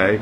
Okay.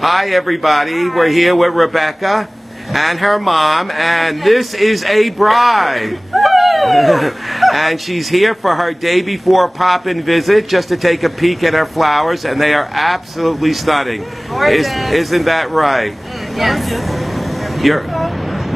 Hi, everybody. We're here with Rebecca and her mom, and this is a bride. and she's here for her day before pop-in visit just to take a peek at her flowers, and they are absolutely stunning. Gorgeous. Is, not that right? Yes. You're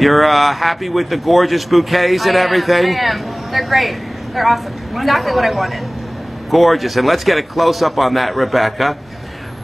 you're uh, happy with the gorgeous bouquets and I am, everything? I am. They're great. They're awesome. Exactly what I wanted. Gorgeous. And let's get a close up on that, Rebecca.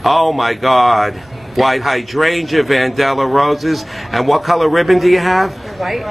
Oh my God. White hydrangea, Vendela roses. And what color ribbon do you have? White.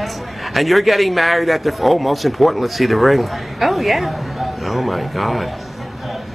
And you're getting married at the. Oh, most important, let's see the ring. Oh, yeah. Oh my God.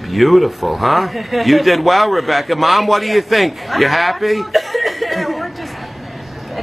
Beautiful, huh? You did well, Rebecca. Mom, what do you think? You happy?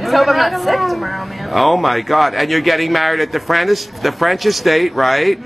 Just hope I'm not sick tomorrow, man. Oh my God! And you're getting married at the French, the French estate, right?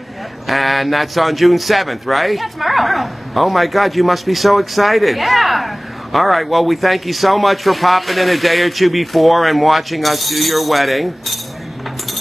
And that's on June 7th, right? Yeah, tomorrow. Oh my God! You must be so excited. Yeah. All right. Well, we thank you so much for popping in a day or two before and watching us do your wedding.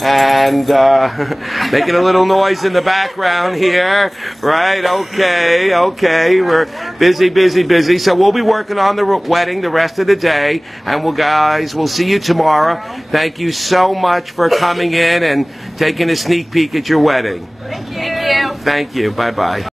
And uh, making a little noise in the background here, right? Okay, okay. We're busy, busy, busy. So we'll be working on the wedding the rest of the day. And we'll, guys, we'll see you tomorrow. Thank you so much for coming in and taking a sneak peek at your wedding. Thank you. Thank you. Thank you. Bye bye.